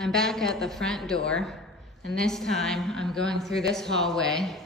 I'm back at the front door, and this time I'm going through this hallway.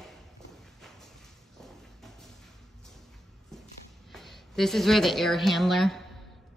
This is where the air handler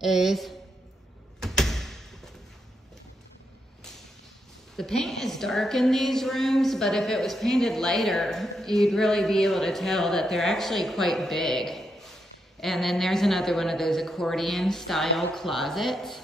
is. The paint is dark in these rooms, but if it was painted lighter, you'd really be able to tell that they're actually quite big. And then there's another one of those accordion style closets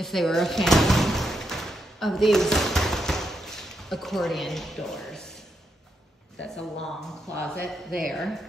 if they were a fan of these accordion doors. That's a long closet there.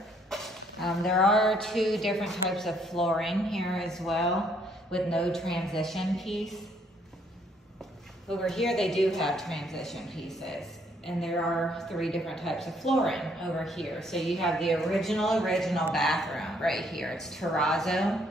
Um, there are two different types of flooring here as well with no transition piece. Over here they do have transition pieces and there are three different types of flooring over here. So you have the original, original bathroom right here. It's terrazzo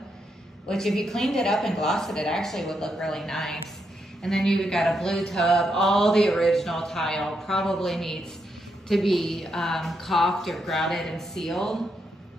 which if you cleaned it up and glossed it, it actually would look really nice. And then you've got a blue tub, all the original tile probably needs to be um, caulked or grouted and sealed.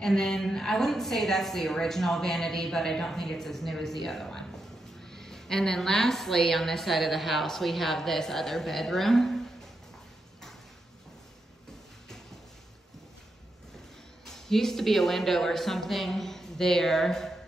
And then I wouldn't say that's the original vanity, but I don't think it's as new as the other one. And then lastly, on this side of the house, we have this other bedroom. Used to be a window or something there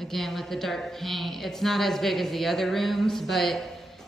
Again, with the dark paint, it's not as big as the other rooms, but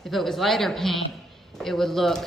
if it was lighter paint, it would look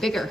bigger.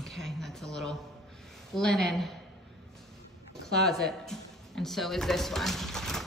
Okay, that's a little linen closet. And so is this one.